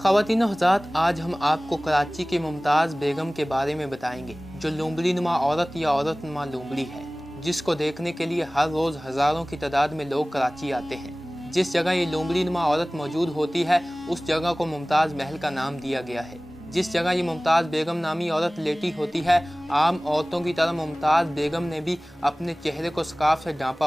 खातिन हजरात आज हम आपको कराची के मुमताज़ बेगम के बारे में बताएँगे, जो लुम्बड़ी नुमा औरत या औरत नुमा लुम्बड़ी है, जिसको देखने के लिए हर रोज़ हज़ारों की तादाद में लोग कराची आते हैं। जिस जगह ये लुम्बड़ी नुमा औरत मौजूद होती है, उस जगह को मुमताज़ महल का नाम दिया गया है। जिस जगह ये मुमताज़ बेगम नामी औरत लेटी होती है, आम औरतों की तरह मुमताज़ बेगम ने भी अपने चेहरे को स्काफ से डांपा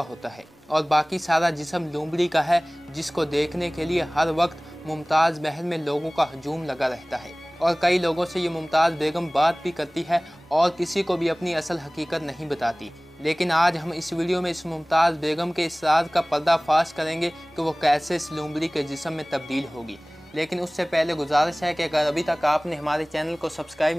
होता है। और बाकी सारा जिसम लुम्बड़ी का है, जिसको देखने के लिए हर वक्त मुमताज़ महल में लोगों का हजूम लगा रहता है और कई लोगों से ये मुमताज़ बेगम बात भी करती है और किसी को भी अपनी असल हकीकत नहीं बताती। लेकिन आज हम इस वीडियो में इस मुमताज़ बेगम के इस राज का पर्दाफाश करेंगे कि वो कैसे इस लुम्बड़ी के जिसम में तब्दील होगी। लेकिन उससे पहले गुजारिश है कि अगर अभी तक आपने हमारे चैनल को सब्सक्राइब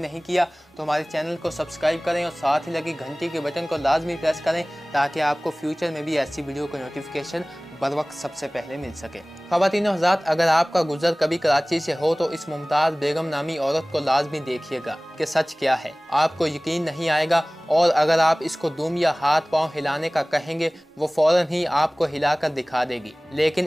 नहीं किया तो हमारे चैनल को सब्सक्राइब करें और साथ ही लगी घंटी के बटन को लाजमी प्रेस करें, ताकि आपको फ्यूचर में भी ऐसी वीडियो का नोटिफिकेशन बर वक्त सबसे पहले मिल सके। खातिन हजरात अगर आपका गुजर कभी कराची से हो तो इस मुमताज़ बेगम नामी औरत को लाजमी देखिएगा कि सच क्या है। आपको यकीन नहीं आएगा, और अगर आप इसको दुम या हाथ पाँव हिलाने का कहेंगे, वो फ़ौरन ही आपको हिलाकर दिखा देगी। लेकिन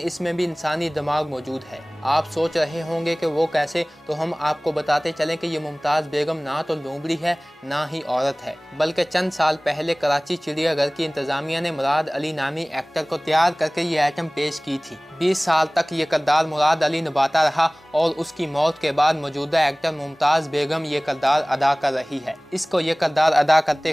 इसमें भी इंसानी दिमाग मौजूद है। आप सोच रहे होंगे कि वो कैसे तो हम आपको बताते चलें कि ये मुमताज़ बेगम ना तो लोमड़ी है, ना ही औरत है। बल्कि चंद साल पहले कराची चिड़ियाघर की इंतज़ामिया ने मुराद अली नामी एक्टर को तैयार करके ये आइटम पेश की थी। 20 साल तक ये किरदार मुराद अली निभाता रहा और उसकी मौत के बाद मौजूदा एक्टर मुमताज़ बेगम ये किरदार अदा कर रही है। इसको ये किरदार अदा करते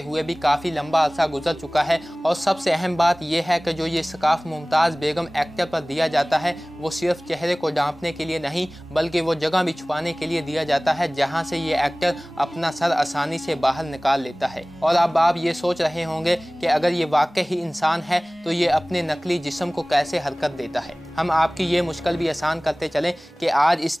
हुए भी काफ़ी लंबा अरसा गुजर चुका है और सबसे अहम बात यह है कि जो ये सकाफ मुमताज़ बेगम एक्टर पर दिया जाता है, वो सिर्फ़ चेहरे को डांपने के लिए नहीं, बल्कि वो जगह भी छुपाने के लिए दिया जाता है, जहाँ से ये एक्टर अपना सर आसानी से बाहर निकाल लेता है। और अब आप ये सोच रहे होंगे कि अगर ये वाकई ही इंसान है तो ये अपने नकली जिसम को कैसे हरकत देता है? हम आपकी ये मुश्किल भी आसान करते चलें कि आज इस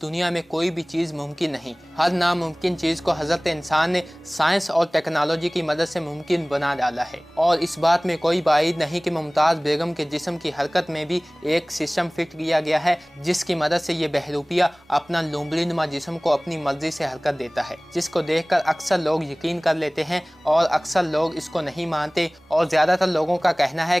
दुनिया में कोई भी चीज़ मुमकिन नहीं। हर नामुमकिन चीज़ को हज़रत इंसान ने साइंस और टेक्नोलॉजी की मदद से मुमकिन बना डाला है। और इस बात में कोई बाइद नहीं कि मुमताज़ बेगम के जिसम की हरकत में भी एक सिस्टम फिट किया गया है, जिसकी मदद से ये बहरूपिया अपना लुम्बड़ी नुमा जिसम को अपनी मर्ज़ी से हरकत देता है, जिसको देख अक्सर लोग यकीन कर लेते हैं और अक्सर लोग इसको नहीं मानते। और ज़्यादातर लोगों का कहना है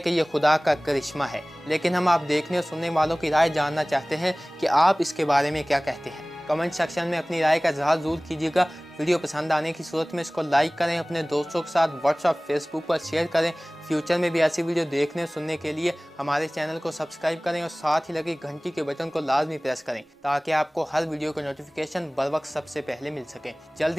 कि यह खुदा का करिश्मा है। लेकिन हम आप देखने और सुनने वालों की राय जानना चाहते हैं कि आप इसके बारे में क्या कहते हैं। कमेंट सेक्शन में अपनी राय का इजहार ज़रूर कीजिएगा। वीडियो पसंद आने की सूरत में इसको लाइक करें, अपने दोस्तों के साथ व्हाट्सअप फेसबुक पर शेयर करें। फ्यूचर में भी ऐसी वीडियो देखने सुनने के लिए हमारे चैनल को सब्सक्राइब करें और साथ ही लगी घंटी के बटन को लाजमी प्रेस करें ताकि आपको हर वीडियो का नोटिफिकेशन बर वक्त सबसे पहले मिल सके। जल्द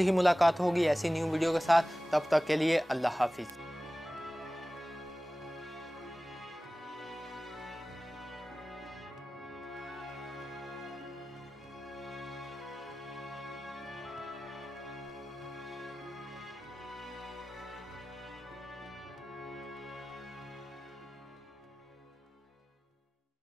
ही मुलाकात होगी ऐसी न्यू वीडियो के साथ। तब तक के लिए अल्लाह हाफिज़।